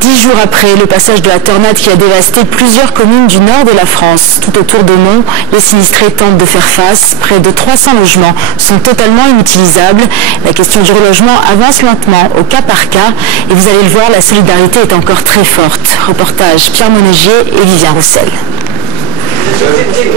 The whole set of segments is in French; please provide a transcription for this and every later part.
Dix jours après le passage de la tornade qui a dévasté plusieurs communes du nord de la France, tout autour de Mont, les sinistrés tentent de faire face. Près de 300 logements sont totalement inutilisables. La question du relogement avance lentement au cas par cas. Et vous allez le voir, la solidarité est encore très forte. Reportage Pierre Monégier et Vivien Roussel.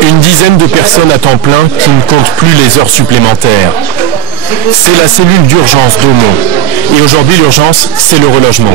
Une dizaine de personnes à temps plein qui ne comptent plus les heures supplémentaires. C'est la cellule d'urgence d'Aumont. Et aujourd'hui, l'urgence, c'est le relogement.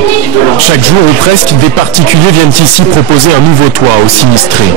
Chaque jour ou presque, des particuliers viennent ici proposer un nouveau toit aux sinistrés.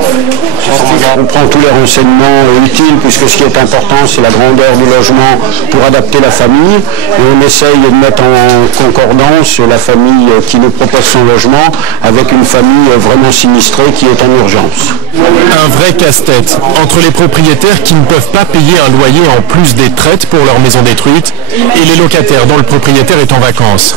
On prend tous les renseignements utiles puisque ce qui est important, c'est la grandeur du logement pour adapter la famille. Et on essaye de mettre en concordance la famille qui nous propose son logement avec une famille vraiment sinistrée qui est en urgence. Un vrai casse-tête entre les propriétaires qui ne peuvent pas payer un loyer en plus des traites pour leur maison détruite et les locataires dont le propriétaire est en vacances.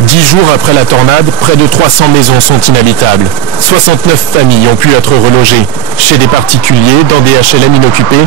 Dix jours après la tornade, près de 300 maisons sont inhabitables. 69 familles ont pu être relogées, chez des particuliers, dans des HLM inoccupés,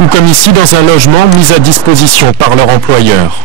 ou comme ici dans un logement mis à disposition par leur employeur.